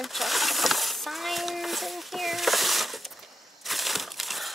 bunch of signs in here.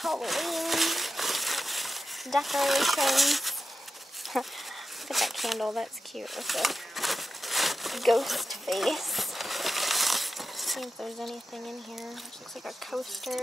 Halloween decorations. Look at that candle, that's cute with the ghost face. See if there's anything in here. This looks like a coaster.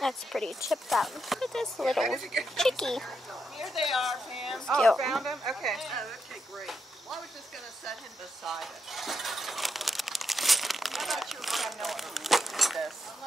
That's pretty chipped up. Look at this little chickie. Here they are, Pam. Oh, cute. Oh, found them? Okay. Oh, okay, great. Well, I was just going to set him beside it. How about you have no one this?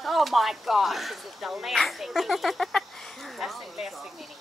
Oh my gosh, this is the last thing we need? That's the last thing we need.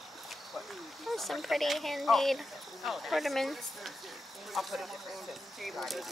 There's some pretty oh. handmade Oh, that's, ornaments. I'll put it in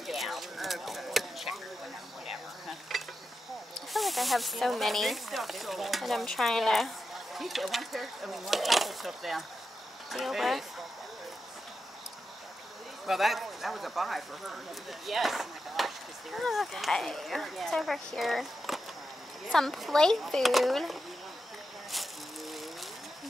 yeah, Okay. check, whatever. huh? I feel like I have so many that I'm trying to He said one pair, I mean, one couple took them. deal with. Well, that that was a buy for her. Yes, oh my gosh, because they're Okay, it's over here. Some play food.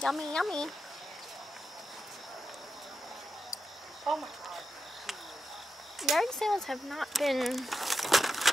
Yummy, yummy. Oh my God. Yard sales have not been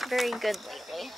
very good lately.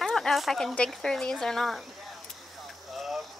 I don't know if I can dig through these or not.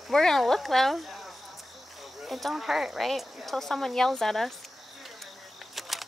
We're gonna look though. It don't hurt, right? Until someone yells at us.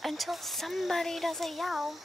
Until somebody does a yell.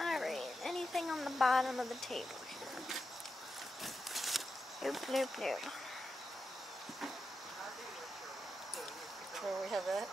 Alright, anything on the bottom of the table here? Nope, nope, nope. Where we have that?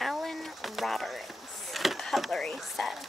Alan Roberts cutlery set.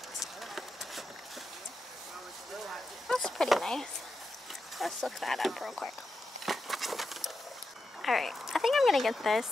That's pretty nice. Let's look that up real quick. Alright, I think I'm gonna get this.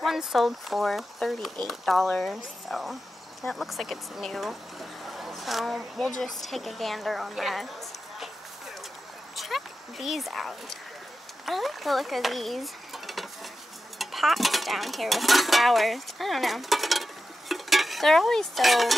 One sold for $38, so that looks like it's new. So we'll just take a gander on that. Check these out. I like the look of these pots down here with the flowers. I don't know. They're always so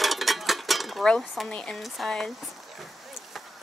gross on the insides.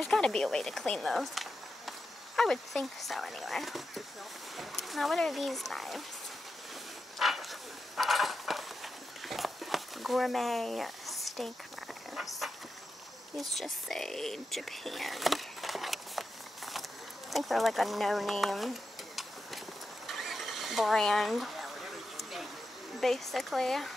There's got to be a way to clean those. I would think so anyway. Now what are these knives? Gourmet steak knives. These just say Japan. I think they're like a no-name brand, basically.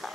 So.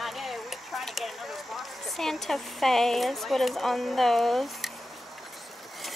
I know, we're trying to get another box. Fe what is on those.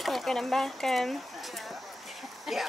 Can't get them back in.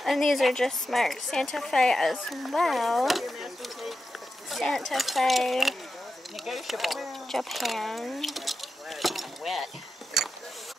And these are just marked Santa Fe as well. Santa Fe. Japan. Wet.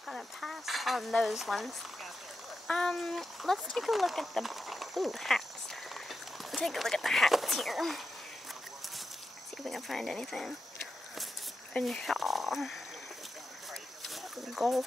Gonna pass on those ones. Um, let's take a look at the ooh hats. Let's take a look at the hats here. See if we can find anything. In golf.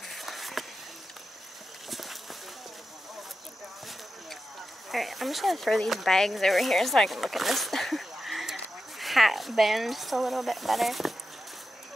All right, I'm just gonna throw these bags over here so I can look at this hat band just a little bit better.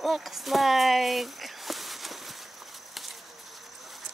Looks like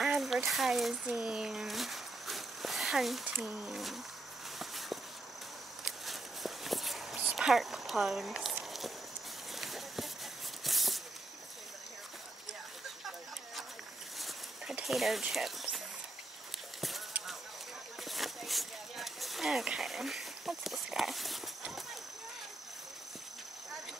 advertising, hunting, spark plugs. Potato chips. Okay, what's this guy?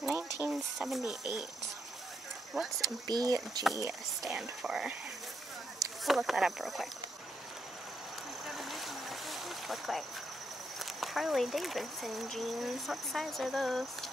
1978. What's BG stand for? We'll look that up real quick. Look like Harley Davidson jeans. What size are those?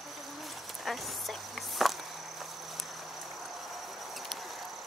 A six.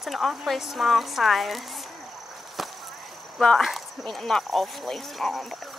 It's an awfully small size. Well, I mean, not awfully small, but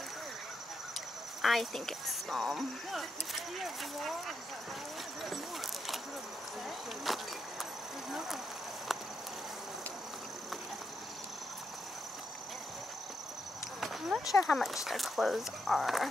I think it's small. I'm not sure how much their clothes are.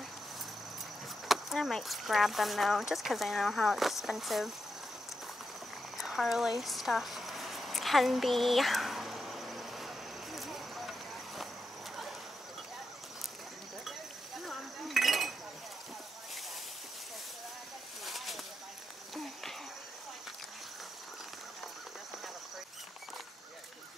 I might grab them though, just because I know how expensive Harley stuff can be.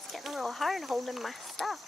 It's getting a little hard holding my stuff.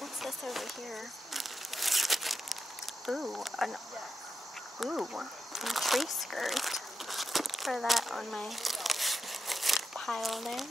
What's this over here? Ooh, an ooh, a tree skirt. Throw that on my pile there.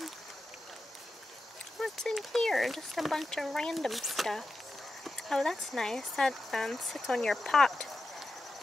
What's in here? Just a bunch of random stuff. Oh, that's nice. That um, sits on your pot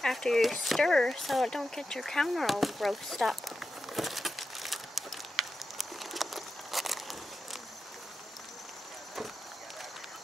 after you stir so it don't get your counter all roast up.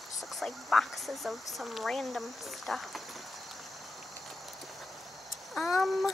This looks like boxes of some random stuff. Um,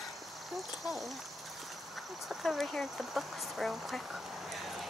okay. Let's look over here at the books real quick.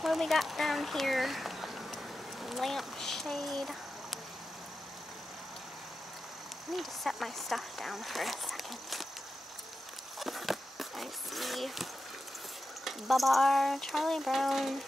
What do we got down here? Lampshade. I need to set my stuff down for a second. I see Babar, Charlie Brown,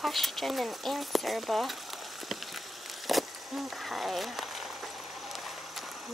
question and answer book. Okay.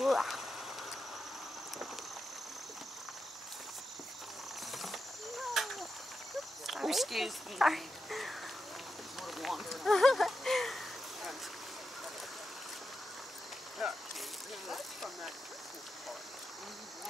Ugh. Excuse me. Sorry.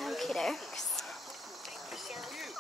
Okie dokes.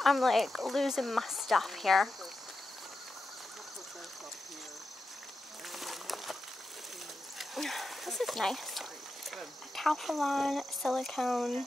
I'm like losing my stuff here. This is nice. A Calphalon silicone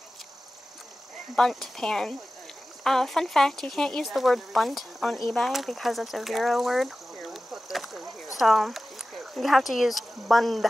Bundt pan. Uh, fun fact, you can't use the word Bundt on eBay because it's a VeRO word. So you have to use bund.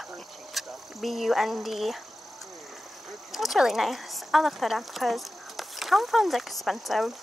B-U-N-D. That's really nice. I'll look that up because Calphalon's expensive.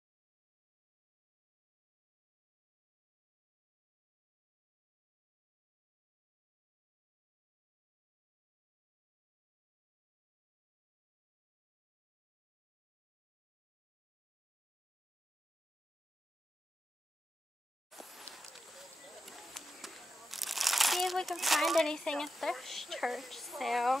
We can find anything at this church sale.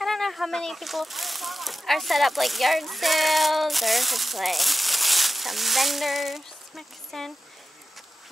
I don't know how many people are set up like yard sales or if it's like some vendors mixed in.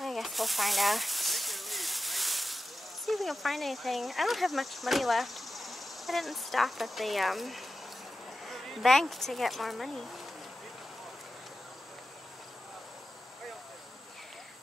I guess we'll find out. See if we can find anything. I don't have much money left. I didn't stop at the um, bank to get more money.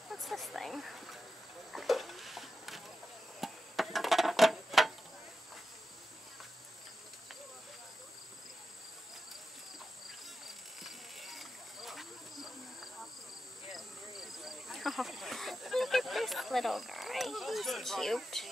What's this thing? Oh, look at this little guy. He's cute.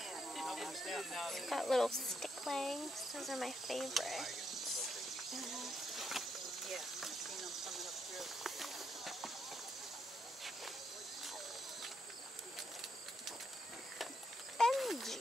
He's got little stick legs. Those are my favorite. Benji.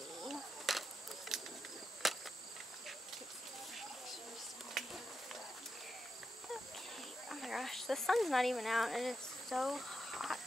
Okay. Oh my gosh, the sun's not even out. And It is so hot.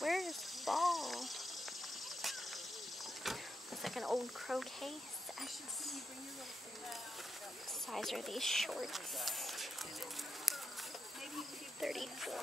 Where's Ball? Looks like an old croquet set. What size are these shorts? 34.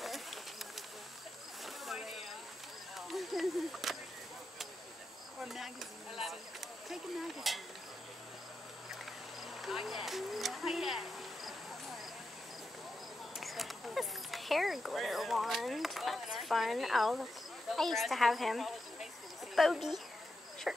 Or magazines. Take a magazine. Oh, this oh, hair glitter wand. That's fun. Oh. I used to have him. A Bogey. Shirt.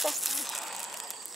What's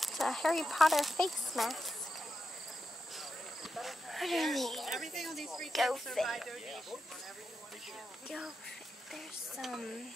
this? A Harry Potter face mask. What are these? Everything on these free Go tapes are fit. by donation on every we ship. Yo, there's some.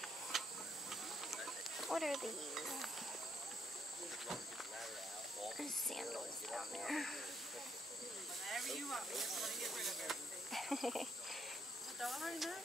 What are these? There's sandals down there. You want, we just want to get rid of everything. Dollar in that?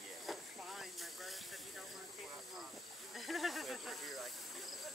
Fine, my brother said you don't want to take them home.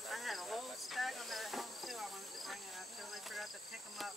I had a whole stack on that at home too. I wanted to bring it. I totally forgot to pick them up.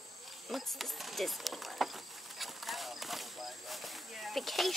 What's this Disney one?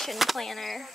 Planner.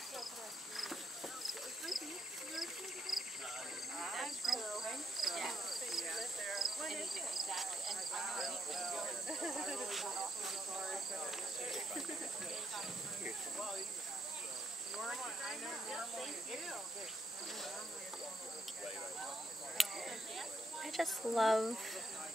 I just love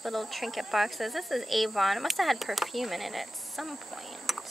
little trinket boxes. This is Avon. It must have had perfume in it at some point.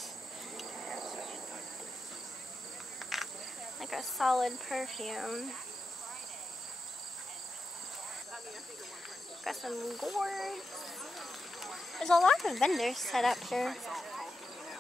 Like a solid perfume. Got some gourds. There's a lot of vendors set up here.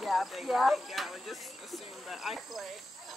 Yeah, yeah. Yeah, I just assumed that I.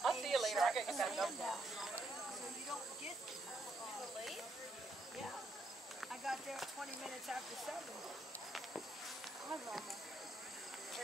I'll see you later. I gotta get that done. I got there 20 minutes after 7.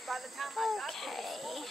By the time I got Okay.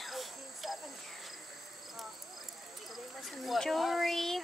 There, 14, 7. Some jewelry.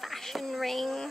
Fashion ring.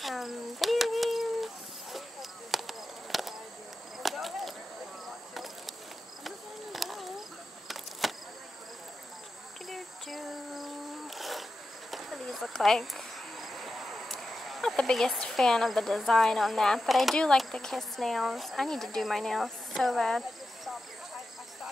Some video games. What do these look like? Not the biggest fan of the design on that, but I do like the kiss nails. I need to do my nails so bad.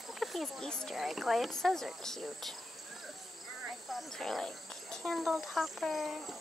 Look at these Easter egg lights. Those are cute. These are like candle toppers.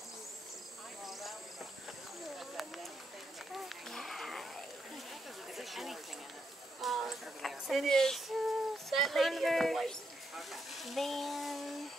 It is. That lady Vans.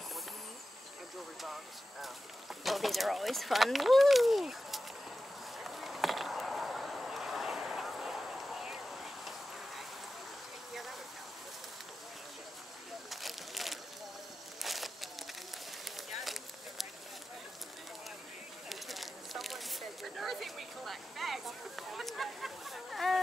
Oh, these are always fun. Woo! Another thing we collect bags.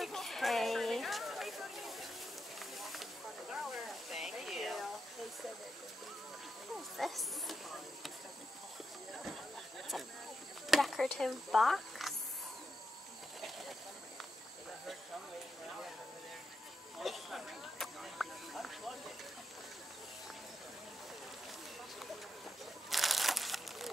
Okay. Thank you. What is this? It's a decorative box.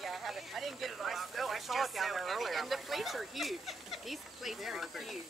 Yeah, I haven't. I didn't get it on. No, I saw it down there earlier. And the plates are huge. These plates are huge.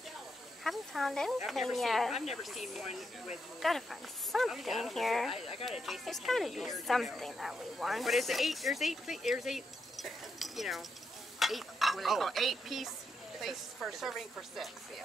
Haven't found I've never anything seen. yet. I've never seen one with. Gotta find something oh, here. I, I got a There's gotta be something that we want. But it's eight. There's eight. There's eight. You know, eight. What do they call it? eight piece place for serving for six. Yeah.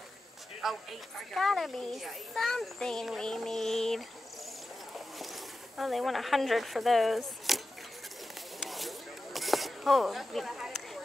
Oh, eight. Gotta be something we need. Oh, they want a hundred for those. Oh, we-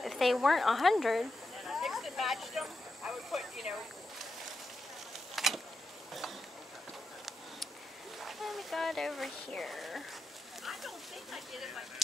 if they weren't a hundred, Mixed and matched them. I would put, you know, what we got over here?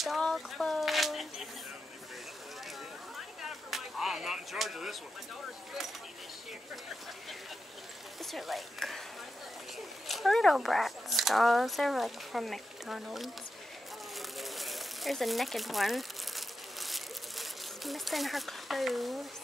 Doll clothes. Oh, I'm not in charge of this one. These are like little Bratz dolls. They're like from McDonald's. There's a naked one. Missing her clothes.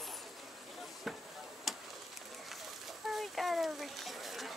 What we got over here?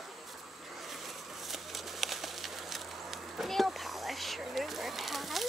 Nail polish remover pad.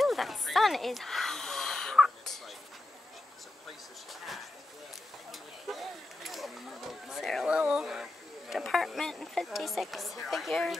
Ooh, that sun is hot. Is there a little department 56 figure?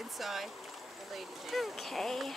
inside. Okay.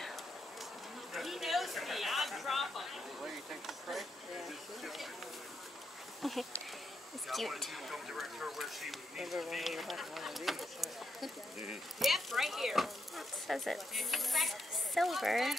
He knows me. I'll drop him. Where you take the tray? it's cute. Don't direct her where she would need Yes, right here. It says it's silver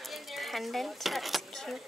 pendant. That's cute.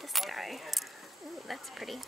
This guy? Ooh, that's pretty.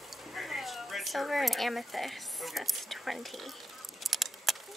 Silver and amethyst. That's 20.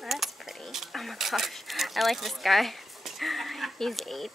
That's pretty. Oh my gosh. I like this guy. He's 8.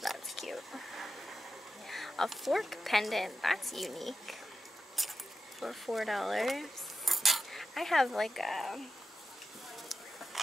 That's cute. A fork pendant. That's unique. For $4. I have like a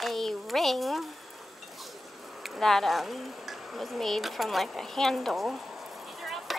a ring that um was made from like a handle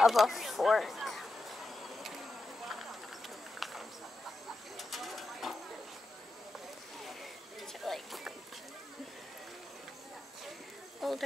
of a fork.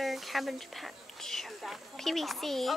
Older cabbage patch PVC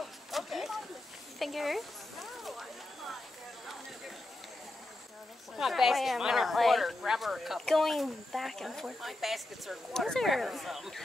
figures. My That way basket, I'm mine not, are like. Grab her a couple. Going back and forth. My baskets are quarter. Those Grab are her.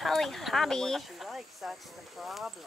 Holly Hobbie. She likes, that's the problem.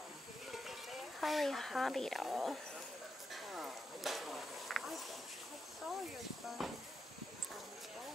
Holly Hobbie doll.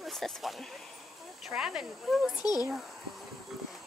What's this one? Travin, Who is he?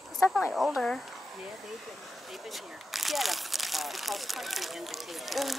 He's definitely older. Yeah, they've been, they've been here. She had a uh, invitation.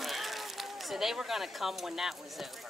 So they were gonna come when that was over.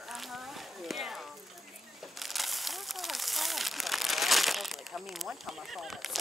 I mean, one time I saw him at the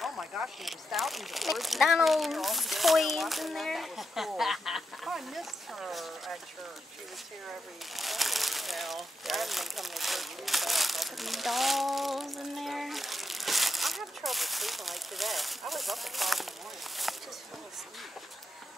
Oh my gosh, there was thousands of. McDonald's toys in there. Cool. Oh, I miss her at church. She was here every Sunday. Well, I haven't been coming to church myself. Dolls in there. I have trouble sleeping like today. I was up at five in the morning. Just fell asleep.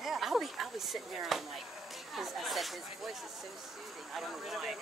Yeah. I'll be, I'll be sitting there, I'm like, his, I said, his voice is so soothing. I don't know why.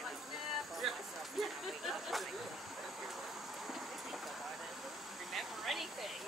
Remember anything?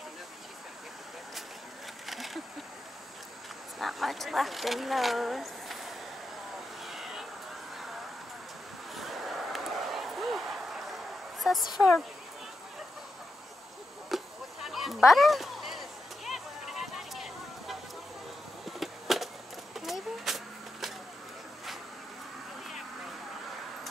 Left and nose. Hmm. Ooh. Is for butter? Maybe?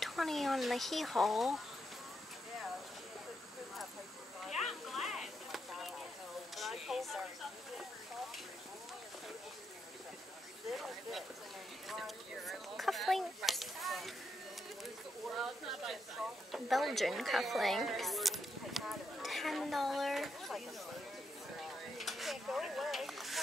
20 on the hee haul. Cufflinks. Belgian cufflinks. Ten dollars.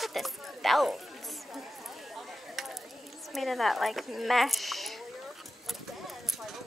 Look at this belt. It's made of that like mesh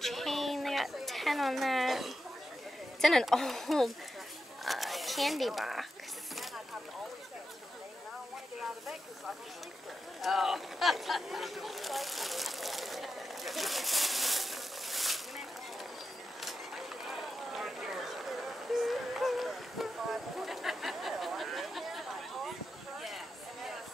chain. They got ten on that. It's in an old uh, candy box. Oh.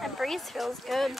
That breeze feels good.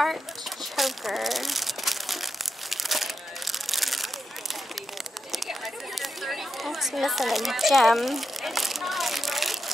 Heart choker. It's missing a gem.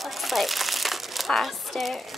Looks like plastic.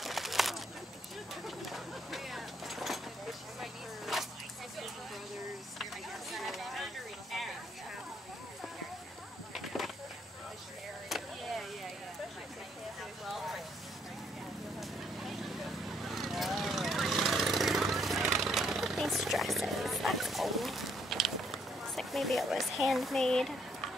These dresses. That's old. Looks like maybe it was handmade.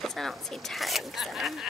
'Cause I don't them. Eh?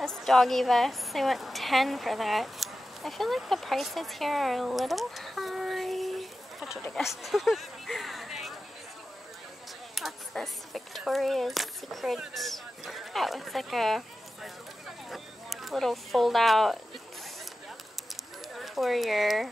This doggy vest, they went 10 for that. I feel like the prices here are a little high. Touch it again. What's this? Victoria's Secret. Oh, it's like a little fold out for your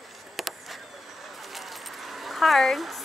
cards.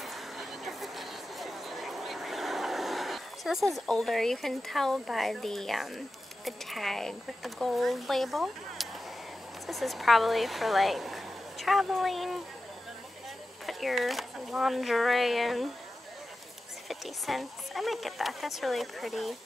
So this is older. You can tell by the um, the tag with the gold label. So this is probably for like traveling. Put your lingerie in. it's 50 cents. I might get that. That's really pretty.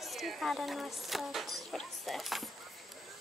Steve Madden wristlet. What is this?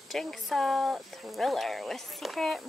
Jigsaw Thriller with secret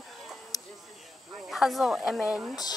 puzzle image.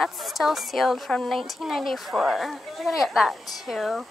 That's still sealed from 1994. We're gonna get that too.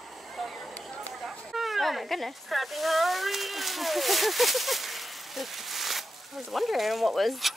Oh my goodness. I was wondering what was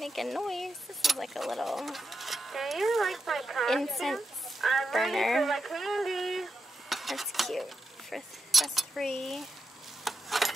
making noise. This is like a little like my incense burner. for my candy. That's cute. For that's three.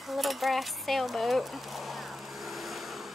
A little brass sailboat.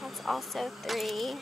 That's also three.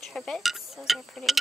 Trivets. Those are pretty.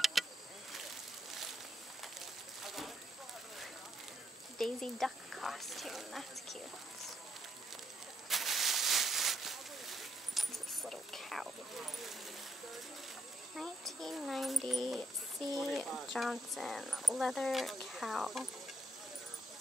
Daisy Duck costume. That's cute. This little cow. 1990 C. Johnson leather cow.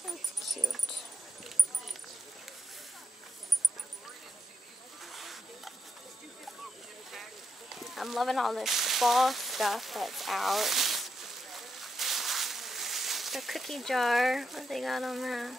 That's cute. I'm loving all this fall stuff that's out. The cookie jar, what they got on that?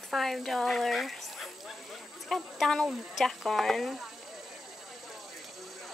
Five dollars. It's got Donald Duck on.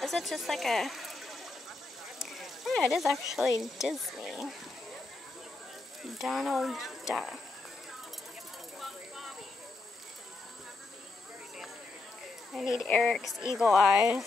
Is it just like a? Yeah, it is actually Disney. Donald Duck. Need Eric's eagle eyes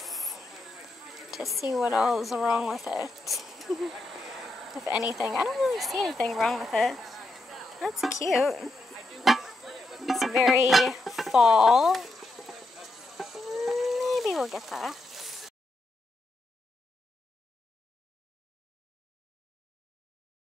to see what all is wrong with it. if anything. I don't really see anything wrong with it. That's cute. It's very fall. Maybe we'll get that.